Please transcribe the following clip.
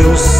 Deus.